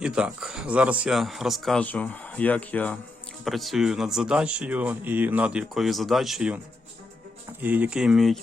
І так, зараз я розкажу, як я працюю над задачею і над якою задачею, і який мій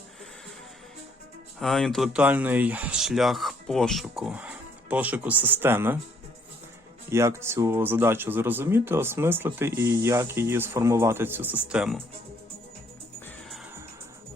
інтелектуальний шлях пошуку, пошуку системи, як цю задачу зрозуміти, осмислити і як її сформувати цю систему.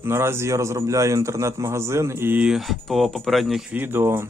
Наразі я розробляю інтернет-магазин і по попередніх відео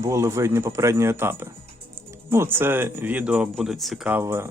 були видні попередні етапи. Ну, це відео буде цікаве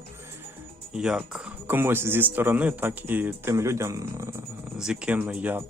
як комусь зі сторони, так і тим людям, е, з якими я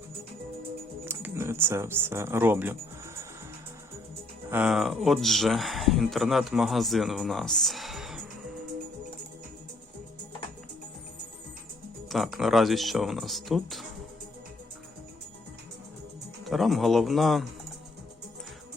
це все роблю. Е, Отже, інтернет-магазин в нас. Так, наразі що у нас тут? Рам головна,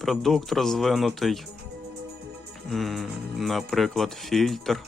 продукт розвинутий, наприклад, фільтр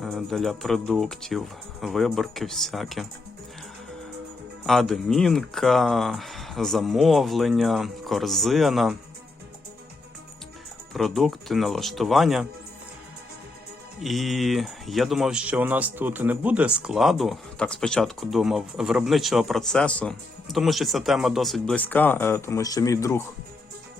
е, для продуктів, виборки всякі, адмінка, замовлення, корзина, продукти, налаштування. І я думав, що у нас тут не буде складу, так спочатку думав, виробничого процесу, тому що ця тема досить близька, е, тому що мій друг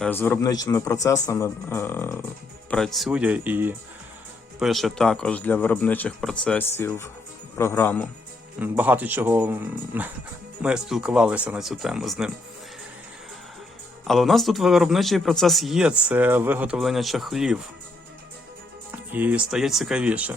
з виробничими процесами е, працює і пише також для виробничих процесів програму. Багато чого ми спілкувалися на цю тему з ним. Але у нас тут виробничий процес є це виготовлення чахлів. І стає цікавіше.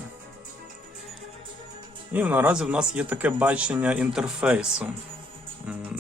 І наразі в нас є таке бачення інтерфейсу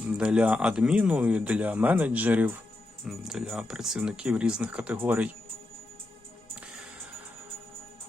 для адміну і для менеджерів, для працівників різних категорій.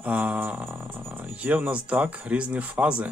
А, Є в нас так різні фази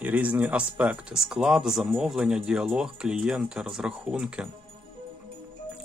і різні аспекти: склад, замовлення, діалог, клієнти, розрахунки.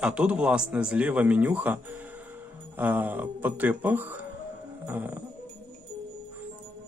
А тут, власне, зліва менюха е, по типах. е,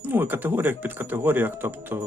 Ну, і категоріях, підкатегоріях, тобто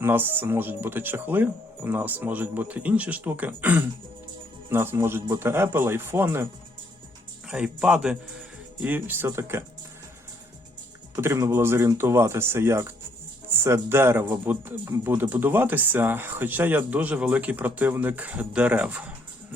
у нас можуть бути чехли, у нас можуть бути інші штуки, у нас можуть бути Apple, айфони, айпади і все таке. Потрібно було зорієнтуватися, як це дерево буде будуватися, хоча я дуже великий противник дерев.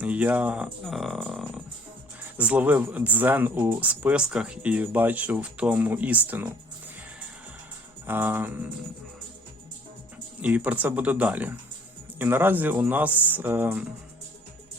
Я е, зловив дзен у списках і бачу в тому істину. Е, і про це буде далі. І наразі у нас е,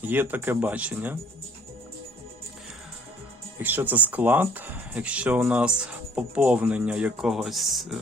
є таке бачення. Якщо це склад, якщо у нас поповнення якогось е,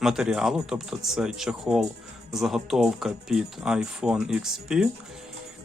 матеріалу, тобто це чохол, заготовка під iPhone XP,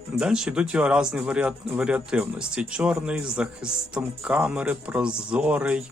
далі йдуть його різні варіативності. Чорний з захистом камери, прозорий,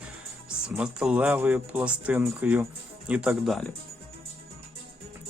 з металевою пластинкою і так далі.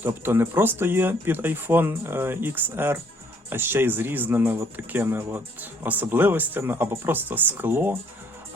Тобто не просто є під iPhone е, XR, а ще й з різними от такими от особливостями, або просто скло,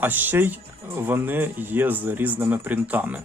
а ще й вони є з різними принтами.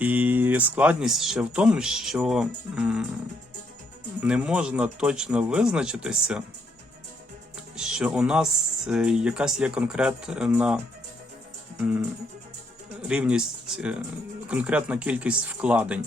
І складність ще в тому, що не можна точно визначитися, що у нас е, якась є конкретна рівність, е, конкретна кількість вкладень.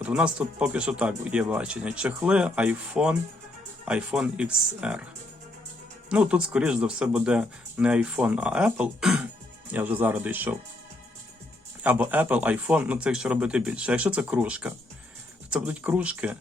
От у нас тут поки що так є бачення. Чехли, iPhone, iPhone XR. Ну, тут, скоріш за все, буде не iPhone, а Apple. Я вже зараз дійшов. Або Apple, iPhone, ну це якщо робити більше. Якщо це кружка, то це будуть кружки.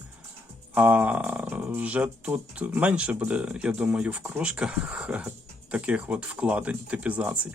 А вже тут менше буде, я думаю, в кружках таких от вкладень, типізацій.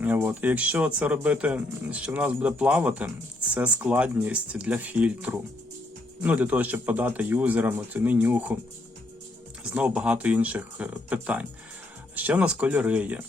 От. І якщо це робити, що в нас буде плавати, це складність для фільтру. Ну, для того, щоб подати юзерам цю менюху. Знову багато інших е, питань. Ще в нас кольори є.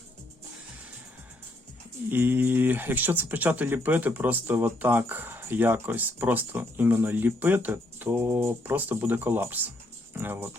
І якщо це почати ліпити, просто отак якось, просто іменно ліпити, то просто буде колапс. Е, От.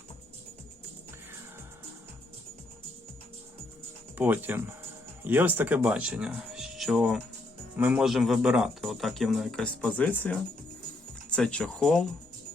Потім є ось таке бачення, що ми можемо вибирати. Отак є в якась позиція. Це чохол,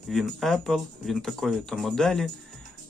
він Apple, він такої то моделі.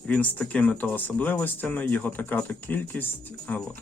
Він з такими-то особливостями, його така-то кількість. От.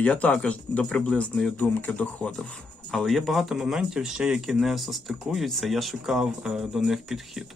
Я також до приблизної думки доходив. Але є багато моментів ще, які не состикуються. Я шукав е, до них підхід.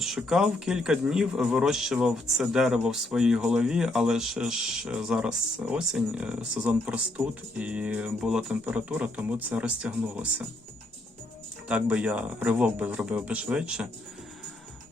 Шукав кілька днів, вирощував це дерево в своїй голові, але ще ж зараз осінь, е, сезон простуд і була температура, тому це розтягнулося. Так би я ривок би зробив би швидше,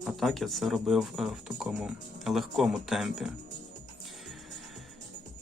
а так я це робив е, в такому легкому темпі.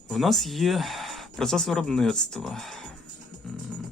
В нас є процес виробництва,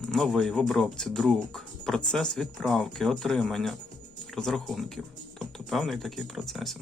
новий в обробці, друк, процес відправки, отримання розрахунків, тобто певний такий процес.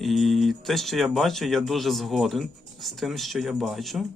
І те, що я бачу, я дуже згоден з тим, що я бачу.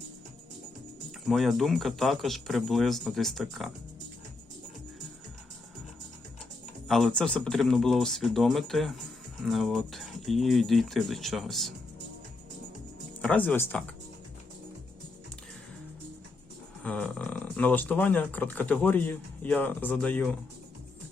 Моя думка також приблизно десь така. Але це все потрібно було усвідомити ну, от, і дійти до чогось. Наразі ось так. Е, Налаштування категорії я задаю,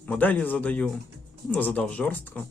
моделі задаю, ну, задав жорстко.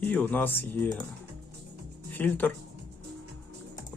І у нас є фільтр.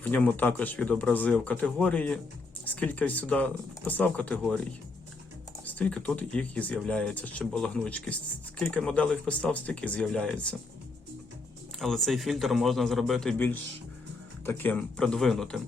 В ньому також відобразив категорії. Скільки сюди вписав категорій, стільки тут їх і з'являється, щоб була гнучкість. Скільки моделей вписав, стільки з'являється. Але цей фільтр можна зробити більш таким продвинутим.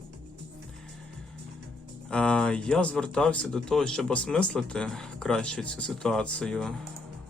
Я звертався до того, щоб осмислити краще цю ситуацію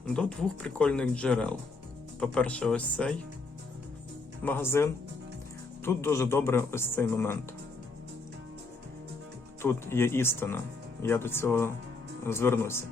до двох прикольних джерел. По-перше, ось цей магазин. Тут дуже добре ось цей момент. Тут є істина. Я до цього звернуся.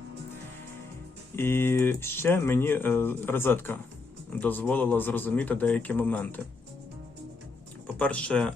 І ще мені е, розетка дозволила зрозуміти деякі моменти. По-перше,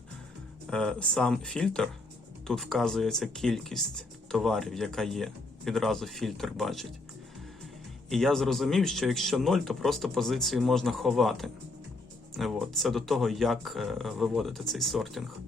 е, сам фільтр, тут вказується кількість товарів, яка є. Відразу фільтр бачить. І я зрозумів, що якщо 0, то просто позицію можна ховати. От. Це до того, як е, виводити цей сортинг.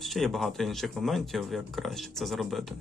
Ще є багато інших моментів, як краще це зробити.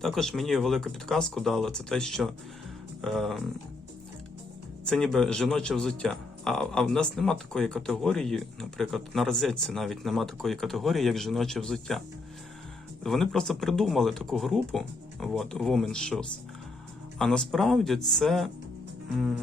Також мені велику підказку дало це те, що е, це ніби жіноче взуття. А, а в нас нема такої категорії, наприклад, на розетці навіть нема такої категорії, як жіноче взуття. Вони просто придумали таку групу, от, Women Shoes. А насправді це м,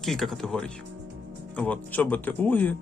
кілька категорій. От, чоботи угі,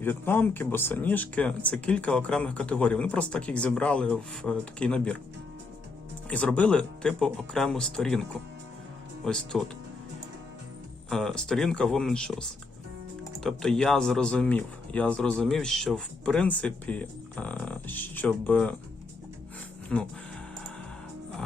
в'єтнамки, босоніжки це кілька окремих категорій. Вони просто так їх зібрали в е, такий набір. І зробили типу окрему сторінку. Ось тут. Е, Сторінка Women Shoes. Тобто я зрозумів, я зрозумів, що в принципі, е, щоб ну, е,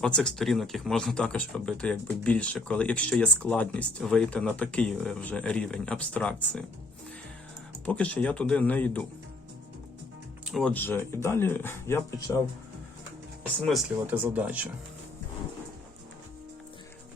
оцих сторінок їх можна також робити якби більше, коли якщо є складність вийти на такий вже рівень абстракції. Поки що я туди не йду. Отже, і далі я почав осмислювати задачу.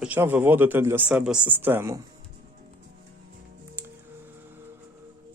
Почав виводити для себе систему.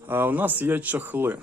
А у нас є чохли.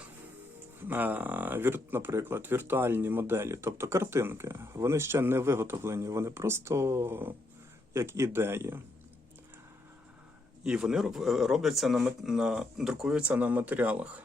Наприклад, віртуальні моделі, тобто картинки. Вони ще не виготовлені, вони просто як ідеї. І вони робляться на, на друкуються на матеріалах,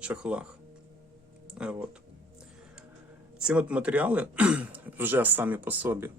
чохлах. Е, От. Ці матеріали вже самі по собі.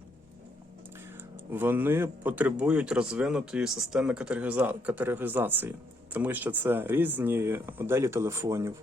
Вони потребують розвинутої системи категориза- категоризації, тому що це різні моделі телефонів,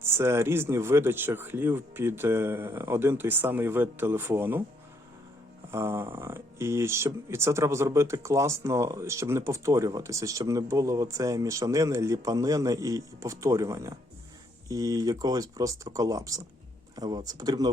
це різні види чохлів під е, один той самий вид телефону. І, щоб, і це треба зробити класно, щоб не повторюватися, щоб не було оцеї мішанини, ліпанини і, і повторювання, і якогось просто колапсу. Це потрібно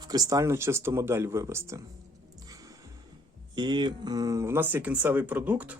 в кристально чисту модель вивести. І в нас є кінцевий продукт.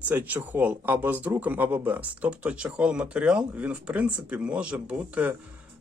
Це чохол або з друком, або без. Тобто чохол матеріал, він в принципі може бути е,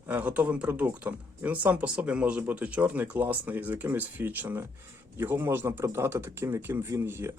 готовим продуктом. Він сам по собі може бути чорний, класний, з якимись фічами. Його можна продати таким, яким він є.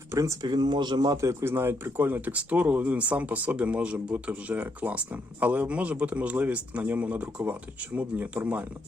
В принципі, він може мати якусь навіть прикольну текстуру, він сам по собі може бути вже класним. Але може бути можливість на ньому надрукувати. Чому б ні? Нормально.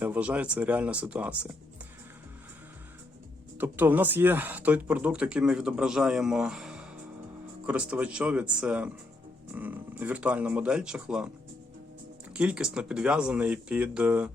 Я вважаю, це реальна ситуація. Тобто, в нас є той продукт, який ми відображаємо користувачові, це віртуальна модель чохла, кількісно підв'язаний під е,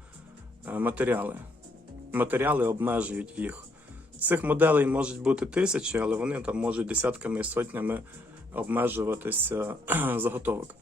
матеріали. Матеріали обмежують їх. Цих моделей можуть бути тисячі, але вони там можуть десятками і сотнями обмежуватися заготовок.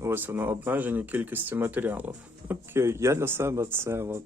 Ось воно обмежені кількістю матеріалів. Окей, я для себе це от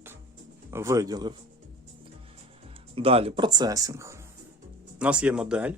виділив. Далі, процесінг. У нас є модель,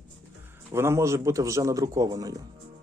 вона може бути вже надрукованою,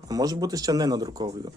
а може бути ще не надрукованою.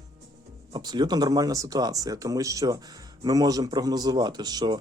Абсолютно нормальна ситуація, тому що ми можемо прогнозувати, що е,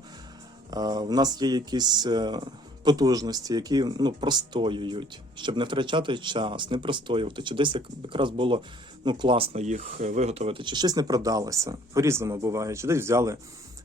в нас є якісь е, потужності, які ну, простоюють, щоб не втрачати час, не простоювати, чи десь якраз було ну, класно їх виготовити, чи щось не продалося. По-різному буває, чи десь взяли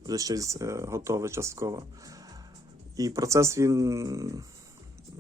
вже щось е, готове частково. І процес він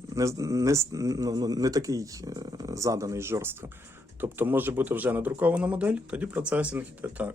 не, не, ну, ну, не такий е, заданий жорстко. Тобто може бути вже надрукована модель, тоді процесінг йде так.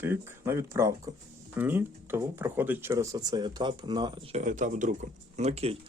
Тик на відправку. Ні, того проходить через оцей етап на етап друку. Ну, Окей.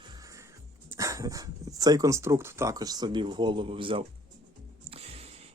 Цей конструкт також собі в голову взяв.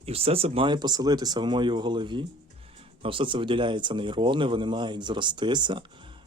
І все це має поселитися в моїй голові. На все це виділяються нейрони, вони мають зростися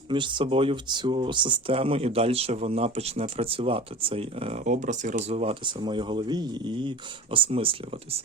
між собою в цю систему, і далі вона почне працювати, цей е, образ і розвиватися в моїй голові і осмислюватися.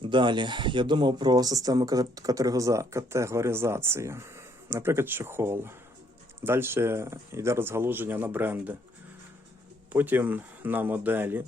Далі, я думав про систему категоризації. Наприклад, чехол. Далі йде розгалуження на бренди. Потім на моделі.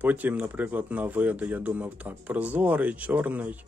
Потім, наприклад, на види я думав так: прозорий, чорний.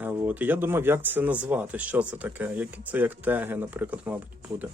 От. І я думав, як це назвати, що це таке. Це як теги, наприклад, мабуть, буде.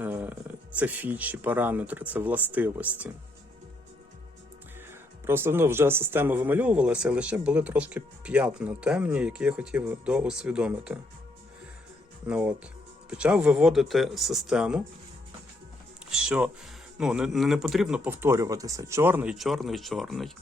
Е, Це фічі, параметри, це властивості. Просто ну, вже система вимальовувалася, але ще були трошки п'ятна темні, які я хотів доусвідомити. Ну, от. Почав виводити систему, що ну, не, не потрібно повторюватися чорний, чорний, чорний.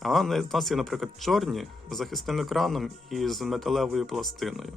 А не- у нас є, наприклад, чорні з захисним екраном і з металевою пластиною.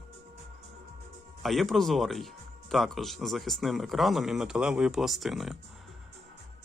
А є прозорий також з захисним екраном і металевою пластиною.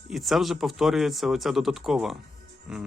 І це вже повторюється оця додаткова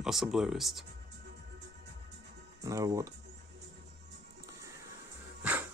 особливість. От.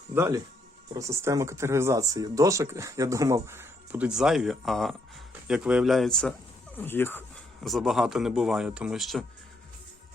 Далі про систему категоризації. Дошок, я думав, будуть зайві, а як виявляється, їх забагато не буває, тому що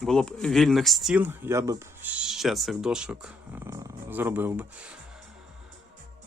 було б вільних стін, я б ще цих дошок е, зробив би.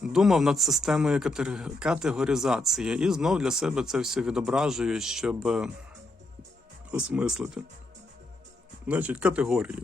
Думав над системою категоризації і знов для себе це все відображую, щоб осмислити. Значить, категорії.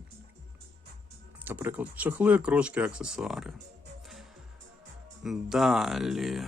Наприклад, чохли, кружки, аксесуари. Далі.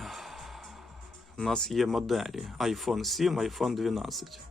У нас є моделі iPhone 7, iPhone 12.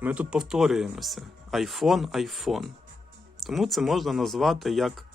Ми тут повторюємося. iPhone, iPhone. Тому це можна назвати як.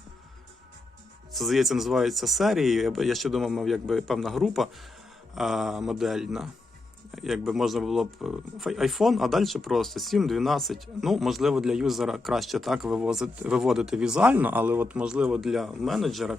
Це, здається, називається серією. Я ще думав, мав, якби певна група а, модельна. Якби можна було б е, iPhone, а далі просто 7, 12. Ну, можливо, для юзера краще так вивозити, виводити візуально, але от, можливо, для менеджера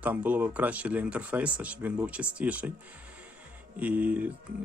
там було б краще для інтерфейсу, щоб він був чистіший. І,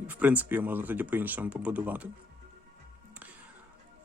в принципі, його можна тоді по-іншому побудувати.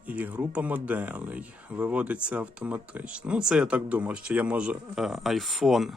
І група моделей виводиться автоматично. Ну, це я так думав, що я можу е, iPhone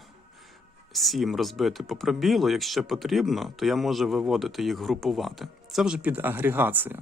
7 розбити по пробілу. Якщо потрібно, то я можу виводити їх групувати. Це вже під агрегація.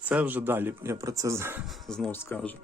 Це вже далі, я про це знов скажу.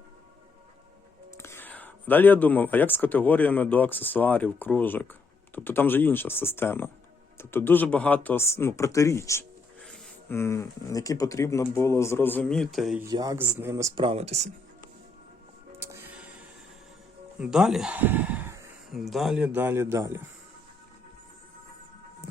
Далі я думав, а як з категоріями до аксесуарів, кружок? Тобто там вже інша система. Тобто дуже багато ну, протиріч, які потрібно було зрозуміти, як з ними справитися. Далі. Далі, далі, далі.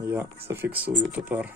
Я зафіксую тепер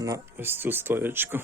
на ось цю стоячку.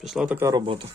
Пішла така робота.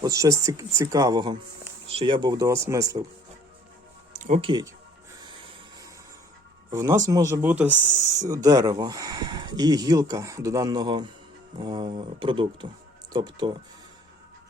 От щось цікавого, що я був доосмислив. Окей. В нас може бути дерево і гілка до даного е, продукту. Тобто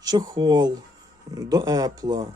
чохол до Apple,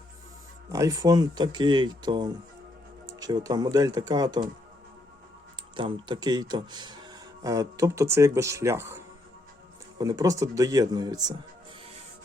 iPhone такий-то, чи там модель така-то, там такий-то. Е, Тобто це якби шлях. Вони просто доєднуються.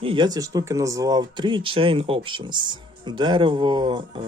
І я ці штуки назвав Three Chain Options. Дерево, е,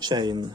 chain,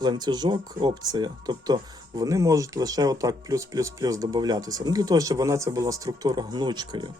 ланцюжок, опція. Тобто вони можуть лише отак плюс-плюс-плюс додатися. Ну, для того, щоб вона ця була структура гнучкою.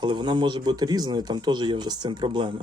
Але вона може бути різною, там теж є вже з цим проблеми.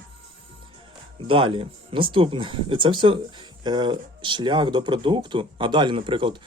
Далі, наступне. Це все е, шлях до продукту. А далі, наприклад,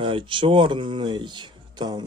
е, чорний, там,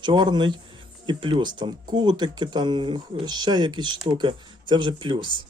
чорний і плюс там кутики, там ще якісь штуки. Це вже плюс.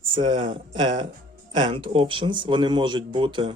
Це е, end options. Вони можуть бути,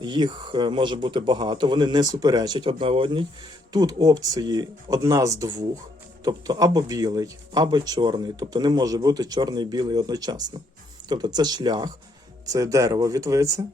їх е, може бути багато, вони не суперечать одна одній. Тут опції одна з двох, тобто або білий, або чорний. Тобто не може бути чорний і білий одночасно. Тобто це шлях, це дерево вітвице,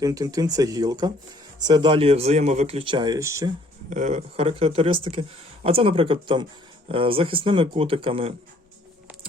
тин-тин-тин, це гілка. Це далі взаємовиключаючі е, характеристики. А це, наприклад, там е, захисними кутиками,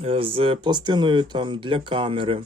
е, з пластиною там, для камери.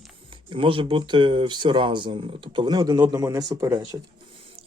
І може бути все разом. Тобто вони один одному не суперечать.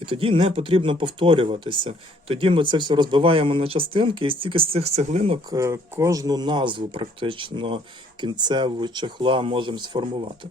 І тоді не потрібно повторюватися. Тоді ми це все розбиваємо на частинки, і стільки з цих цеглинок е, кожну назву, практично кінцеву чехла можемо сформувати.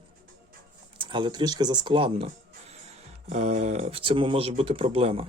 Але трішки заскладно. Е, В цьому може бути проблема.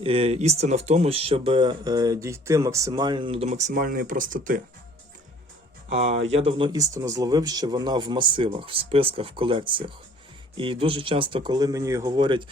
Е, Істина в тому, щоб е, дійти максимально до максимальної простоти. А я давно істину зловив, що вона в масивах, в списках, в колекціях. І дуже часто, коли мені говорять,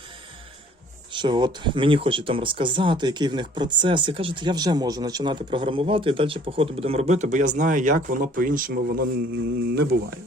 що от мені хочуть там розказати, який в них процес, я кажу, я вже можу починати програмувати і далі по ходу будемо робити, бо я знаю, як воно по-іншому воно не буває.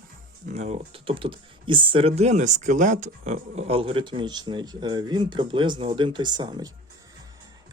От. Тобто із середини скелет е, алгоритмічний, він приблизно один той самий.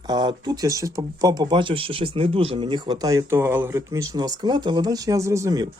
А тут я щось побачив, що щось не дуже мені вистачає того алгоритмічного скелету, але далі я зрозумів,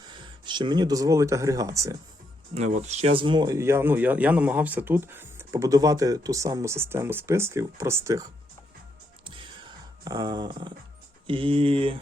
що мені дозволить агрегація. Ну, От, що я, змо... я, ну, я, я намагався тут побудувати ту саму систему списків простих. А, і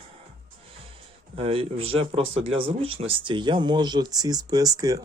е, вже просто для зручності я можу ці списки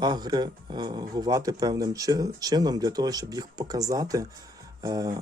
агрегувати певним чином для того, щоб їх показати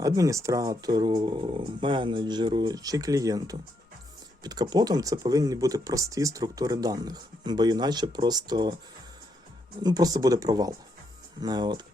адміністратору, менеджеру чи клієнту. Під капотом це повинні бути прості структури даних, бо іначе просто, ну, просто буде провал. Е, От.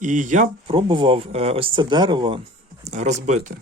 І я пробував е, ось це дерево розбити.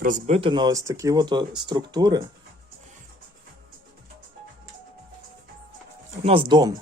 Розбити на ось такі от структури. У нас дом.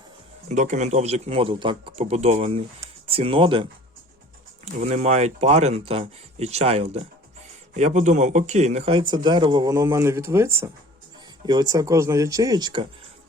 Document Object Model так побудовані. Ці ноди вони мають парента і чайлда. Я подумав, окей, нехай це дерево, воно в мене відвиться. І оця кожна ячеєчка,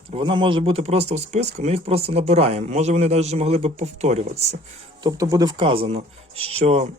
вона може бути просто в списку, ми їх просто набираємо. Може вони навіть могли би повторюватися. Тобто буде вказано, що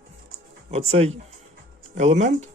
оцей елемент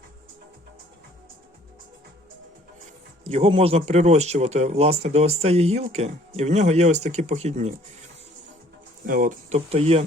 його можна прирощувати власне до ось цієї гілки, і в нього є ось такі похідні. От, тобто є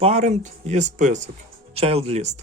parent, є список, child list.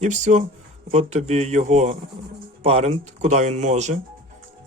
І все. От тобі його parent, куди він може,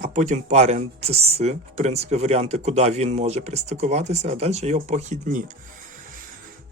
а потім parents, в принципі, варіанти, куди він може пристикуватися, а далі його похідні.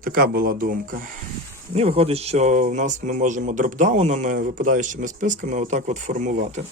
Така була думка. І виходить, що в нас ми можемо дропдаунами, випадаючими списками, отак от формувати.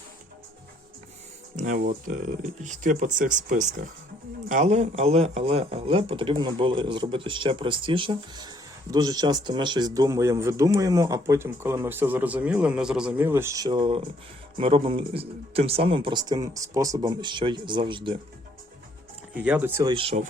Е, От, е, йти по цих списках. Але, але, але, але потрібно було зробити ще простіше. Дуже часто ми щось думаємо, видумуємо, а потім, коли ми все зрозуміли, ми зрозуміли, що ми робимо тим самим простим способом, що й завжди. І я до цього йшов.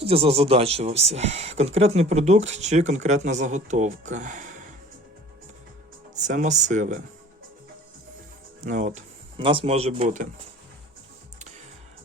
Тут я зазадачувався. Конкретний продукт чи конкретна заготовка. Це масиви. Ну, От. У нас може бути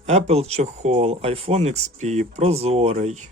Apple чохол, iPhone XP, прозорий,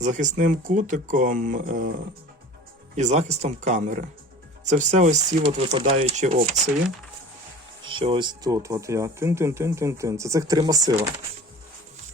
захисним кутиком е, і захистом камери. Це все ось ці от випадаючі опції. Що ось тут, от я тин-тин-тин-тин-тин. Це цих три масива.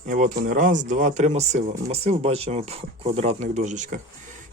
І от вони. Раз, два, три масива. Масив бачимо по квадратних дужечках.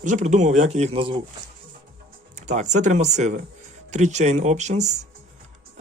Вже придумав, як я їх назву. Так, це три масиви. Три chain options,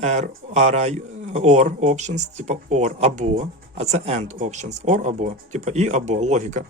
R, RI, OR options, типа OR або, а це AND options. OR або, типа і або, логіка.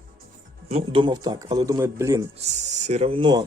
Ну, думав так, але думаю, блін, все одно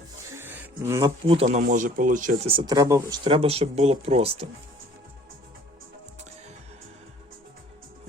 напутано може получитися. Треба, треба, щоб було просто.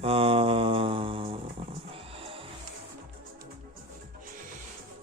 А...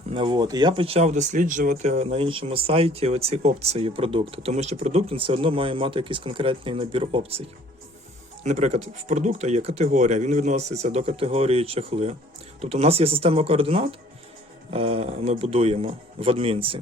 Вот. І я почав досліджувати на іншому сайті оці опції продукту, тому що продукт він все одно має мати якийсь конкретний набір опцій. Наприклад, в продукту є категорія, він відноситься до категорії чехли. Тобто, у нас є система координат, е, ми будуємо в адмінці.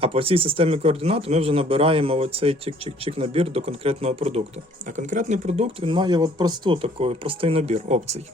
А по цій системі координат ми вже набираємо оцей чик-чик-чик набір до конкретного продукту. А конкретний продукт він має от просту таку, простий набір опцій.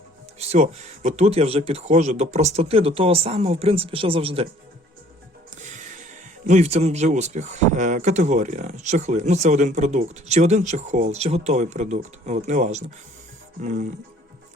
Все, от тут я вже підходжу до простоти, до того самого, в принципі, що завжди. Ну і в цьому вже успіх. Е, категорія, чехли. Ну, це один продукт. Чи один чехол, чи готовий продукт. От, неважно.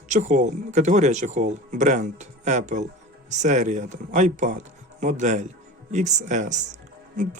Чехол, категорія чехол, бренд, Apple, серія, там, iPad, модель, XS.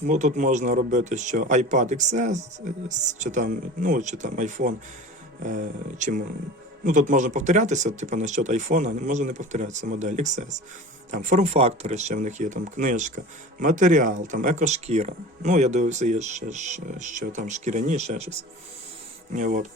Ну, тут можна робити, що iPad XS, чи там, ну, чи там iPhone, е, чи, ну, тут можна повторятися, типу, насчет iPhone, може не повторятися модель XS. Там форм-фактори ще в них є, там книжка, матеріал, там екошкіра. Ну, я дивився, є ще, ще, що там шкіряні, ще щось. І, от.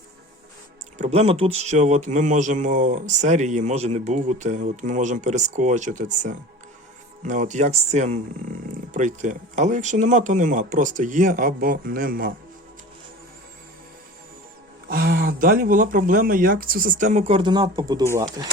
Проблема тут, що от ми можемо серії може не бути, от ми можемо перескочити це. Ну, От як з цим пройти? Але якщо нема, то нема. Просто є або нема. Далі була проблема, як цю систему координат побудувати.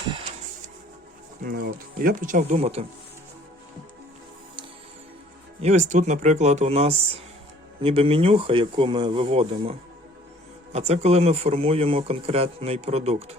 Ну, от. Я почав думати. І ось тут, наприклад, у нас ніби менюха, яку ми виводимо. А це коли ми формуємо конкретний продукт.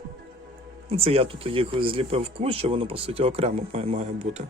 Ну, Це я тут їх зліпив в кучу, воно по суті окремо має бути.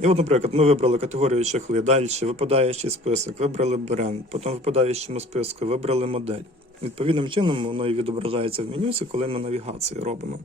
І от, наприклад, ми вибрали категорію чехли, далі випадаючий список, вибрали бренд, потім в випадаючому списку вибрали модель. Відповідним чином воно і відображається в менюсі, коли ми навігацію робимо.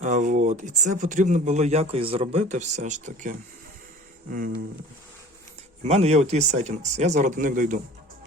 От. І це потрібно було якось зробити все ж таки. В мене є оті settings, я зараз до них дойду.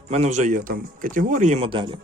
У мене вже є там категорії моделі.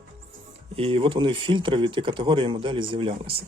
І от вони в фільтрові ті категорії моделі з'являлися.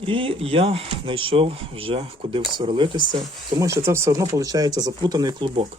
І я знайшов вже куди всверлитися, тому що це все одно виходить запутаний клубок.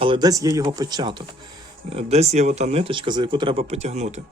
Але десь є його початок, десь є ота ниточка, за яку треба потягнути.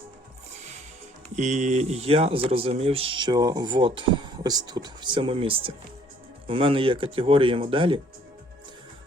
І я зрозумів, що от ось тут, в цьому місці, у мене є категорії моделі.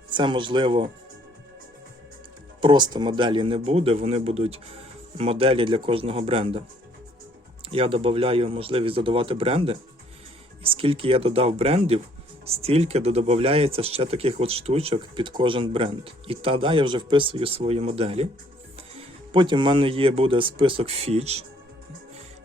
Це можливо просто моделі не буде, вони будуть моделі для кожного бренда. Я додаю можливість додавати бренди. І скільки я додав брендів, стільки додається ще таких от штучок під кожен бренд. І тоді я вже вписую свої моделі. Потім в мене є буде список фіч.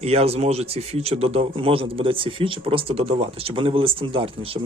І я зможу ці фічі додав... можна буде ці фічі просто додавати, щоб вони були стандартні, щоб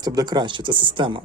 це буде краще, це система.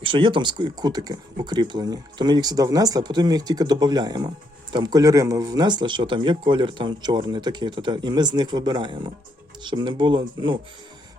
Якщо є там кутики укріплені, то ми їх сюди внесли, а потім ми їх тільки додаємо. Там кольори ми внесли, що там є колір там чорний, такий, то, і ми з них вибираємо. Щоб не було, ну,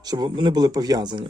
щоб вони були пов'язані.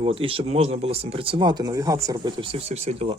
От, і щоб можна було з цим працювати, навігацію робити, всі-всі-всі діла.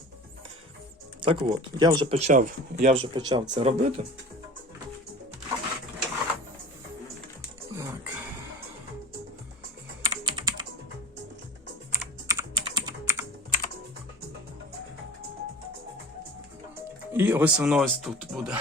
Так от, я вже почав, я вже почав це робити. Так. І ось воно ось тут буде.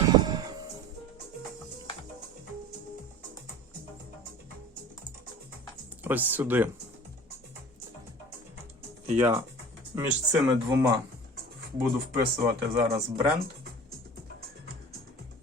Ось сюди. Я між цими двома буду вписувати зараз бренд.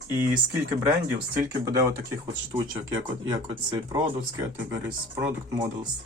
І скільки брендів, стільки буде отаких от штучок, як, от, як оці Products Categories, Product Models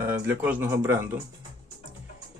е, для кожного бренду.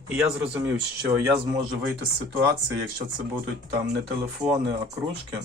І я зрозумів, що я зможу вийти з ситуації, якщо це будуть там не телефони, а кружки,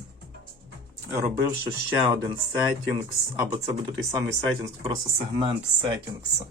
робивши ще один settings, або це буде той самий settings, просто сегмент settings.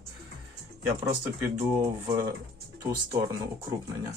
Я просто піду в ту сторону укрупнення.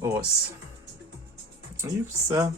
Ось. І все.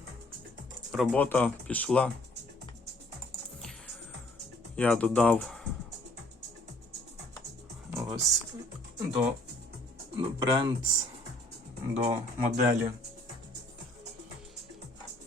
Робота пішла. Я додав ось до, до бренд, до моделі.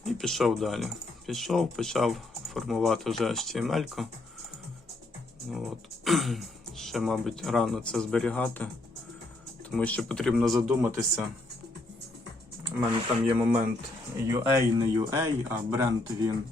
І пішов далі. Пішов, почав формувати вже HTML. Ну, от. Ще, мабуть, рано це зберігати, тому що потрібно задуматися. У мене там є момент UA, не UA, а бренд він,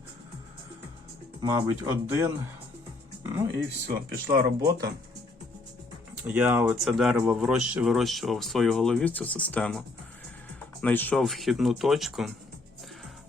мабуть, один. Ну і все, пішла робота. Я оце дерево вирощував в своїй голові цю систему, знайшов вхідну точку.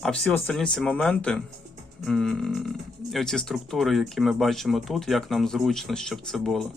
А всі останні ці моменти, і оці структури, які ми бачимо тут, як нам зручно, щоб це було,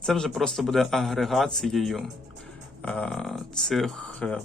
це вже просто буде агрегацією е, цих е,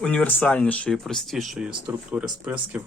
універсальнішої, простішої структури списків.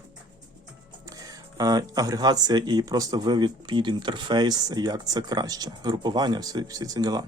Е, Агрегація і просто вивід під інтерфейс, як це краще. Групування, всі, всі ці діла.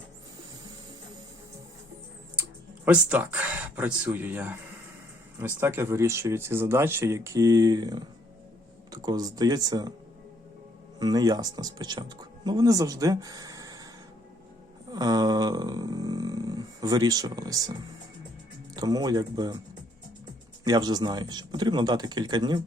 Ось так працюю я. Ось так я вирішую ці задачі, які такого здається неясно спочатку. Ну, вони завжди е, вирішувалися. Тому якби я вже знаю, що потрібно дати кілька днів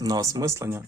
на осмислення.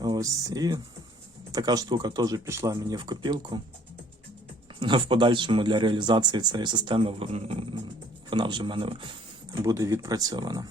Ось і така штука теж пішла мені в копілку. В подальшому для реалізації цієї системи вона вже в мене буде відпрацьована.